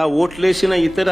ఆ ఓట్లేసిన ఇతర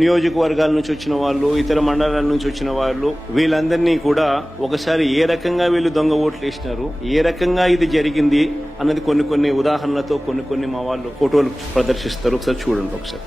నియోజకవర్గాల నుంచి వచ్చిన వాళ్ళు ఇతర మండలాల నుంచి వచ్చిన వాళ్ళు వీళ్ళందరినీ కూడా ఒకసారి ఏ రకంగా వీళ్ళు దొంగ ఓట్లు వేసినారు ఏ రకంగా ఇది జరిగింది అన్నది కొన్ని కొన్ని ఉదాహరణలతో కొన్ని కొన్ని మా వాళ్ళు ఫోటోలు ప్రదర్శిస్తారు. ఒకసారి చూడండి ఒకసారి.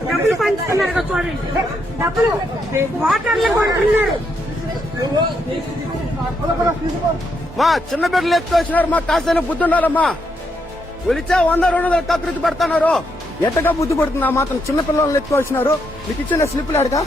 మా చిన్న బిడ్డలు ఎత్తుకొచ్చినారు మా కాసిన బుద్ధి ఉండాలమ్మా. ఒలిచా వంద రెండు వందల కకృతి పెడుతున్నారు ఎట్టగా బుద్ధి పడుతుంది ఆ మాత్రం చిన్న పిల్లల్ని ఎత్తుకొచ్చినారు మీకు ఇచ్చిన స్లిప్లు అడగా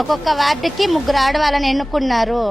ఒక్కొక్క వార్డుకి ముగ్గురు ఆడవాళ్ళని ఎన్నుకున్నారు.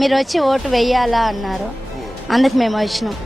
మీరు వచ్చి ఓటు వెయ్యాలా అన్నారు. అందుకు మేము వచ్చినాం.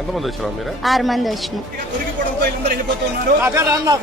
ఎంతమంది వచ్చినారు మీరు? ఆరు మంది వచ్చినాం.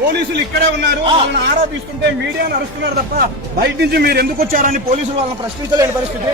పోలీసులు ఇక్కడే ఉన్నారు. వాళ్ళని ఆరాధిస్తుంటే మీడియా నడుస్తున్నారు తప్ప బయట నుంచి మీరు ఎందుకు వచ్చారని పోలీసులు వాళ్ళని ప్రశ్నించలేని పరిస్థితి.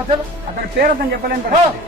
అతని పేరు అతను చెప్పలేని పరిస్థితి.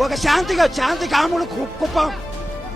ఒక శాంతిగా శాంతి కాముడు కు- కుప్పం.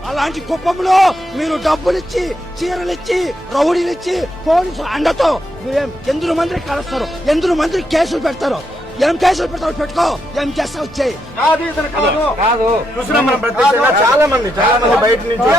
అలాంటి కుప్పంలో మీరు డబ్బులు ఇచ్చి చీరలు ఇచ్చి రౌడీలు ఇచ్చి పోలీసు అండతో మీరేం ఎందుకు మంది కలుస్తారు ఎందుకు మంది కేసులు పెడతారు. ఏం కేసులు పెడతారు పెట్టుకో ఏం చేస్తావు చేయి కాదు. ఇతను కాదు. కాదు. చూస్తున్నాం మనం ప్రత్యక్షంగా చాలా మంది చాలా మంది బయట నుంచి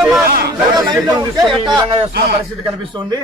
పరిస్థితి కనిపిస్తుంది?